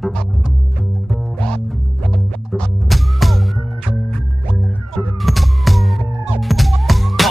ข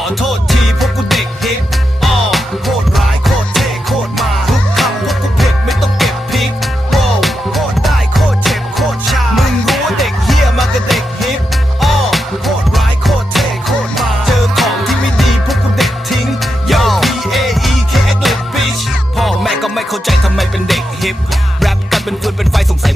อโทษทีพวกกูเด็กฮิปอ้อโคตรร้ายโคตรเท่โคตรมาทุกคำพวกกูเผ็ดไม่ต้องเก็บพริกโว้วโคตรได้โคตรเจ็บโคตรชา มึงรู้ว่าเด็กเฮียมากับเด็กฮิปอ้อโคตรร้ายโคตรเท่โคตรมา เจอของที่ไม่ดีพวกกูเด็กทิ้ง Yo P A E K X l i t bitch พ่อแม่ก็ไม่เข้าใจทำไมเป็นเด็กฮิป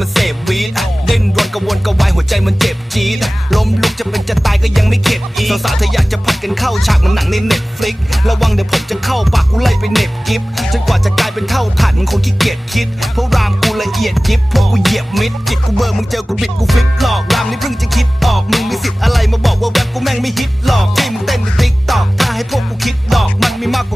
มันเสพวีดเด่นรนกระวนกระวายหัวใจมันเจ็บจี๊ดล้มลุกจะเป็นจะตายก็ยังไม่เข็ดอีกสาวๆเธออยากจะผัดกันเข้าฉากหมันหนังในเน็ตฟลิกระวังเดี๋ยวผมจะเข้าปากกูไล่ไปเหน็บกิฟจนกว่าจะกลายเป็นเท่าฐานมึงคงขี้เกียจคิดเพราะรามกูละเอียดยิบพวกกูเหยียบมิดจิตกูเบอร์มึงเจอกูบิดกูฟลิปหลอกรามนี่เพิ่งจะคิดออกมึงมีสิทธิ์อะไรมาบอกว่าแว็บกูแม่งไม่ฮิตหรอกที่มึงเต้น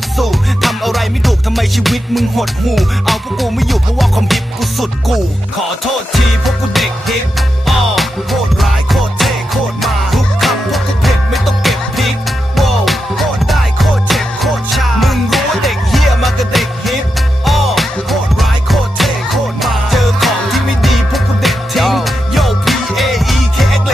ดสูบทำอะไรไม่ถูกทำไมชีวิตมึงหดหูเอาพวกกูไม่อยู่เพราะว่าความฮิปกูสุดกู ขอโทษทีพวกกูเด็กฮิป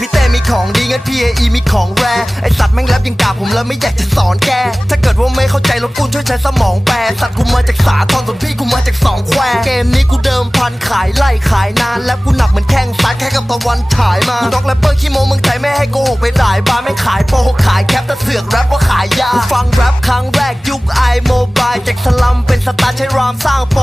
พี่เต้มีของดีงั้น PAE มีของแรไอสัตว์แม่งแรปยังกาผมแล้วไม่อยากจะสอนแก ถ้าเกิดว่าไม่เข้าใจรบกวนช่วยใช้สมองแปลสัตว์กูมาจากสาทรส่วนพี่กูมาจากสองแควเกมนี้กูเดิมพันขายไล่ขายนานแล้วกูหนักเหมือนแข้งซ้ายแค่กับตะวันฉายมากูด็อกแรปเปอร์ขี้โมเมืองไทยไม่ให้โกหกไปหลายบาร์ไม่งขายโปรขายแคปแต่เสือกแรปว่าขายยากูฟังแรปครั้งแรกยุคไอโมบายจากสลัมเป็นสตาร์ใช้รามสร้างโปร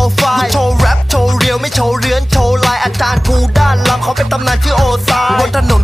ไฟล์โชว์แรปโชว์เรียวไม่โชว์เรือนโชว์ลายอาจารย์กูด้านลำเขาเป็นตำนานชื่อโอซายบนถนน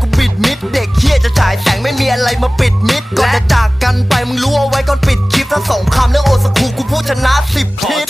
กูปิดมิด เด็กเฮียจะฉายแสงไม่มีอะไรมาปิดมิด ก่อนจะจากกันไปมึงรู้เอาไว้ก่อนปิดคลิปถ้าสองคำเรื่องโอสคูกูพูดชนะสิบทิศ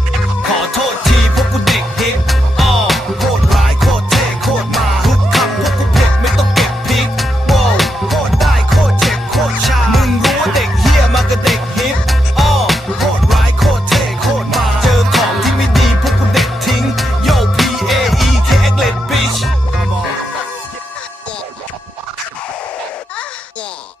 け。